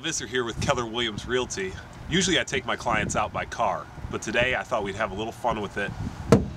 Visser here with Keller Williams Realty. Usually I take my clients out by car, but today I thought we'd have a little fun with it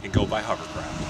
and go by hovercraft.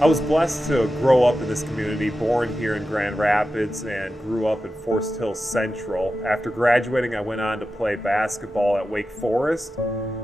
I was blessed to grow up in this community, born here in Grand Rapids and grew up in Forest Hills Central. After graduating, I went on to play basketball at Wake Forest,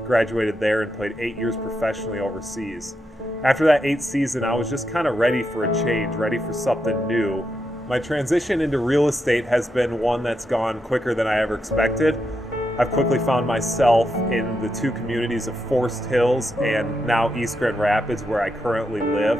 graduated there and played eight years professionally overseas. After that eighth season, I was just kind of ready for a change, ready for something new. My transition into real estate has been one that's gone quicker than I ever expected. I've quickly found myself in the two communities of Forest Hills and now East Grand Rapids, where I currently live.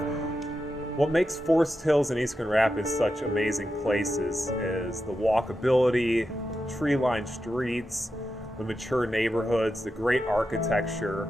What makes Forest Hills and East Grand Rapids such amazing places is the walkability, tree-lined streets, the mature neighborhoods, the great architecture,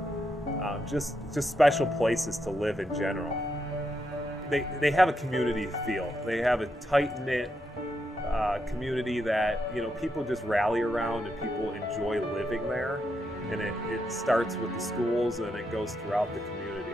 um, just just special places to live in general. They they have a community feel. They have a tight knit uh, community that you know people just rally around and people enjoy living there. And it, it starts with the schools and it goes throughout the community.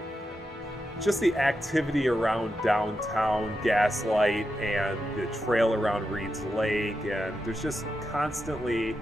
Just the activity around downtown Gaslight and the trail around Reed's Lake, and there's just constantly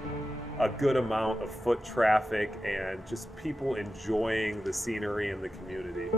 a good amount of foot traffic and just people enjoying the scenery and the community.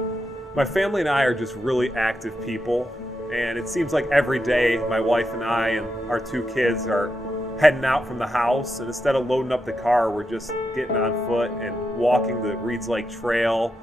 My family and I are just really active people, and it seems like every day my wife and I and our two kids are heading out from the house, and instead of loading up the car, we're just getting on foot and walking the Reeds Lake Trail,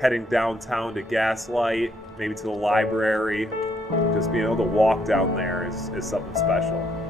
heading downtown to Gaslight, maybe to the library. Just being able to walk down there is, is something special.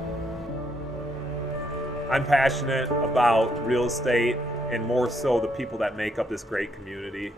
I'm passionate about real estate and more so the people that make up this great community.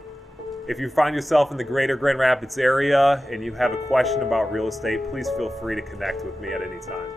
If you find yourself in the greater Grand Rapids area and you have a question about real estate, please feel free to connect with me at any time.